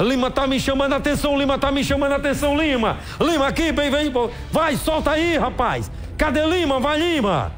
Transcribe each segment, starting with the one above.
Lima tá me chamando a atenção, Lima tá me chamando a atenção, Lima. Lima aqui, vem, vem. Vai, solta aí, rapaz. Cadê Lima? Vai, Lima.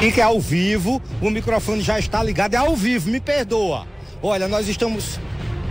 E que é ao vivo, o microfone já está ligado, é ao vivo, me perdoa. Olha, nós estamos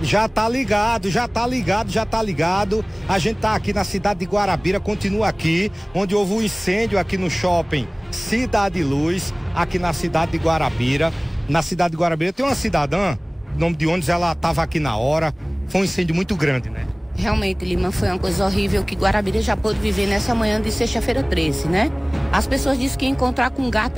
já tá ligado, já tá ligado, já tá ligado. A gente tá aqui na cidade de Guarabira, continua aqui, onde houve um incêndio aqui no shopping Cidade Luz, aqui na cidade de Guarabira. Na cidade de Guarabira tem uma cidadã, nome de ônibus, ela tava aqui na hora. Foi um incêndio muito grande, né? Realmente, Lima, foi uma coisa horrível que Guarabira já pôde viver nessa manhã de sexta-feira 13, né? As pessoas dizem que encontrar com gato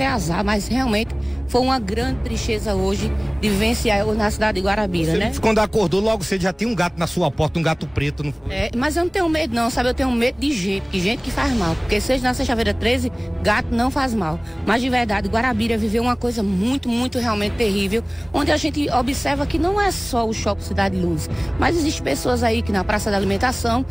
é azar, mas realmente foi uma grande tristeza hoje vivenciar na cidade de Guarabira, Você né? Quando acordou, logo você já tinha um gato na sua porta, um gato preto, não foi? É, mas eu não tenho medo não, sabe? Eu tenho medo de gente, que gente que faz mal. Porque seja na sexta-feira 13, gato não faz mal. Mas de verdade, Guarabira viveu uma coisa muito, muito realmente terrível, onde a gente observa que não é só o Shopping Cidade Luz, mas existem pessoas aí que na Praça da Alimentação,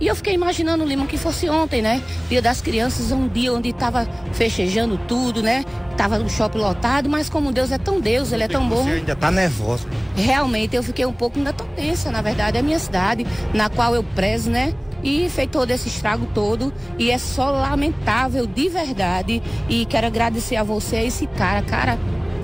e eu fiquei imaginando, Lima, que fosse ontem, né? Dia das Crianças, um dia onde estava fechejando tudo, né? Tava o shopping lotado, mas como Deus é tão Deus, ele é tão bom. Você ainda tá nervosa. Realmente eu fiquei um pouco ainda tão tensa, na verdade, é a minha cidade, na qual eu prezo, né? E fez todo esse estrago todo e é só lamentável de verdade. E quero agradecer a você, esse cara, cara.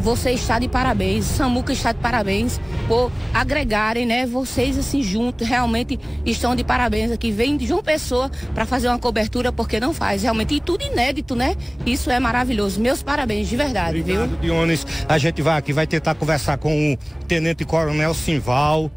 Você está de parabéns, Samuca está de parabéns por agregarem, né? Vocês assim juntos, realmente estão de parabéns aqui. Vem de João Pessoa para fazer uma cobertura porque não faz, realmente. E tudo inédito, né? Isso é maravilhoso. Meus parabéns, de verdade, Obrigado, viu? Dionis. A gente vai aqui, vai tentar conversar com o Tenente Coronel Simval.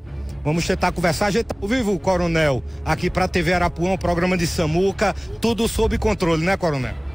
Vamos tentar conversar. A gente tá ao vivo, Coronel, aqui para a TV Arapuã, o programa de Samuca. Tudo sob controle, né, Coronel?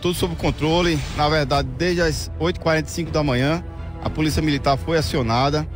Tudo sob controle. Na verdade, desde as 8h45 da manhã, a Polícia Militar foi acionada,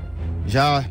já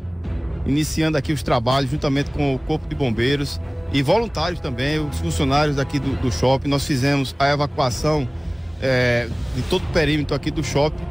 iniciando aqui os trabalhos juntamente com o Corpo de Bombeiros e voluntários também, os funcionários aqui do, do shopping. Nós fizemos a evacuação eh, de todo o perímetro aqui do shopping,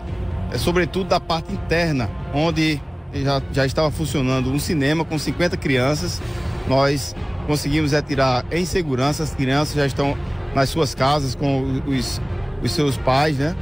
eh, sobretudo da parte interna, onde já, já estava funcionando um cinema com 50 crianças. Nós conseguimos retirar em segurança, as crianças já estão nas suas casas com os, os seus pais, né?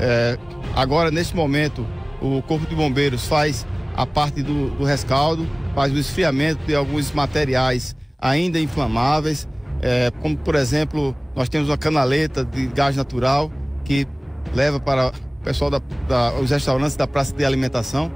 É, agora, neste momento, o Corpo de Bombeiros faz a parte do, do rescaldo, faz o esfriamento de alguns materiais ainda inflamáveis, é, como por exemplo, nós temos uma canaleta de gás natural que leva para o pessoal da, da os restaurantes da praça de alimentação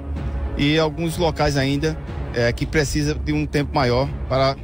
e alguns locais ainda é, que precisa de um tempo maior para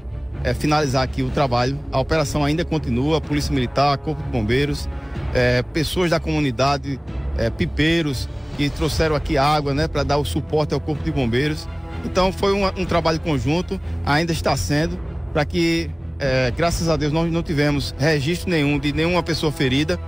é, finalizar aqui o trabalho. A operação ainda continua, Polícia Militar, Corpo de Bombeiros, é, pessoas da comunidade, é, pipeiros que trouxeram aqui água, né, para dar o suporte ao Corpo de Bombeiros. Então foi um, um trabalho conjunto, ainda está sendo, para que, é, graças a Deus, nós não tivemos registro nenhum de nenhuma pessoa ferida.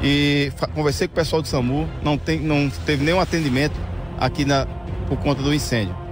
E conversei com o pessoal do SAMU, não, tem, não teve nenhum atendimento aqui na, por conta do incêndio.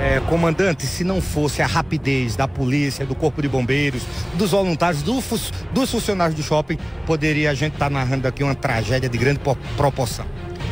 É, comandante, se não fosse a rapidez da polícia, do corpo de bombeiros, dos voluntários, dos funcionários do shopping, poderia a gente estar narrando aqui uma tragédia de grande po- proporção.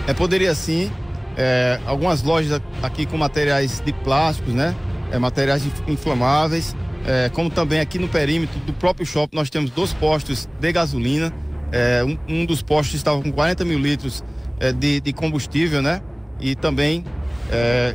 É, poderia sim. é, algumas lojas aqui com materiais de plásticos, né? É, materiais inf- inflamáveis. é, como também aqui no perímetro do próprio shopping nós temos dois postos de gasolina. É, um, um dos postos estava com 40 mil litros é, de, de combustível, né? E também é,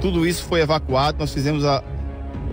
tudo isso foi evacuado. Nós fizemos a-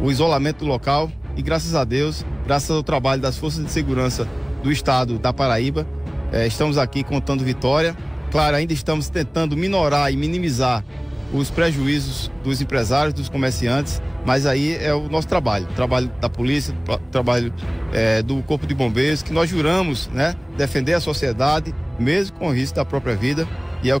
o isolamento do local e graças a Deus, graças ao trabalho das forças de segurança do estado da Paraíba, eh, estamos aqui contando vitória. Claro, ainda estamos tentando minorar e minimizar os prejuízos dos empresários, dos comerciantes, mas aí é o nosso trabalho, trabalho da polícia, trabalho eh, do Corpo de Bombeiros, que nós juramos, né, defender a sociedade, mesmo com o risco da própria vida, e é o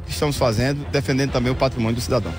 que estamos fazendo, defendendo também o patrimônio do cidadão.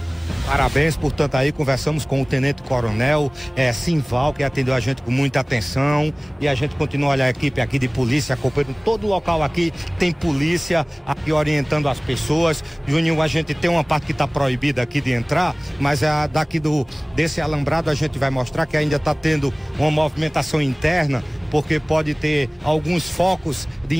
Parabéns, portanto, aí conversamos com o Tenente Coronel é, Simval, que atendeu a gente com muita atenção. E a gente continua a olhar a equipe aqui de polícia, acompanhando todo local aqui, tem polícia aqui orientando as pessoas. Juninho, a gente tem uma parte que está proibida aqui de entrar, mas a, daqui do, desse alambrado a gente vai mostrar que ainda está tendo uma movimentação interna porque pode ter alguns focos de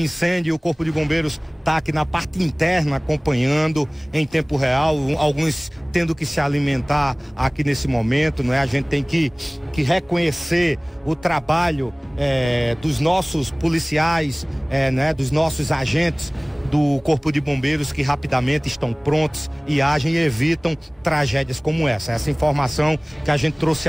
incêndio o Corpo de Bombeiros está aqui na parte interna acompanhando em tempo real, alguns tendo que se alimentar aqui nesse momento, não é? A gente tem que, que reconhecer o trabalho é, dos nossos policiais, é, né? Dos nossos agentes do Corpo de Bombeiros que rapidamente estão prontos e agem e evitam tragédias como essa. Essa informação que a gente trouxe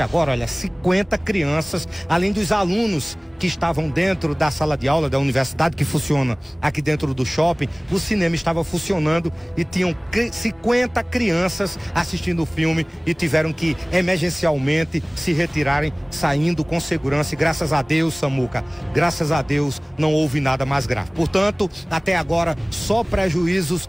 agora, olha, 50 crianças, além dos alunos que estavam dentro da sala de aula da universidade que funciona aqui dentro do shopping, o cinema estava funcionando e tinham 50 crianças assistindo o filme e tiveram que emergencialmente se retirarem, saindo com segurança. E graças a Deus, Samuca, graças a Deus não houve nada mais grave. Portanto, até agora só prejuízos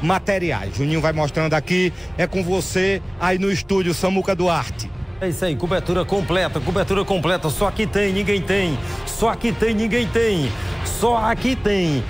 materiais. Juninho vai mostrando aqui, é com você aí no estúdio Samuca Duarte. É isso aí, cobertura completa, cobertura completa. Só aqui tem, ninguém tem. Só aqui tem, ninguém tem. Só aqui tem.